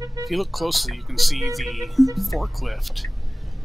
If you look closely, you can see the forklift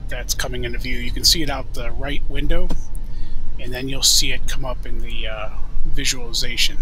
that's coming into view. You can see it out the right window, and then you'll see it come up in the uh, visualization.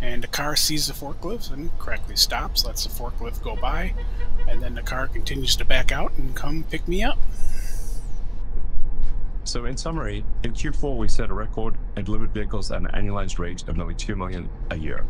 And the car sees the forklift and correctly stops, lets the forklift go by, and then the car continues to back out and come pick me up. So in summary, in Q4 we set a record and delivered vehicles at an annualized rate of nearly 2 million a year.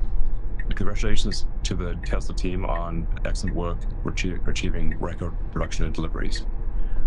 Congratulations to the Tesla team on excellent work achieving record production and deliveries.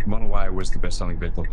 Model Y was the best-selling vehicle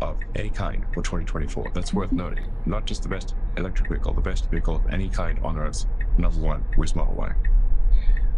of, any kind for 2024. That's worth noting. Not just the best electric vehicle, the best vehicle of any kind on Earth. Number one was Model Y.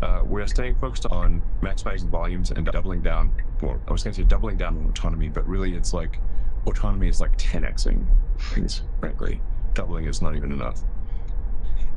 Uh, we're staying focused on maximizing volumes and doubling down. Well, I was going to say doubling down on autonomy, but really it's like autonomy is like 10xing things, frankly. Doubling is not even enough.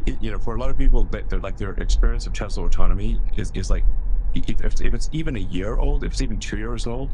You know, for a lot of people, they're like their experience of Tesla autonomy is, is like, if, if it's even a year old, if it's even two years old,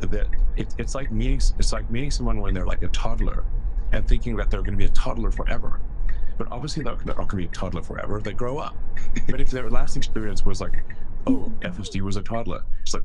that it, it's like meeting it's like meeting someone when they're like a toddler and thinking that they're going to be a toddler forever. But obviously they're, they're not going to be a toddler forever they grow up. But if their last experience was like oh fsd was a toddler it's like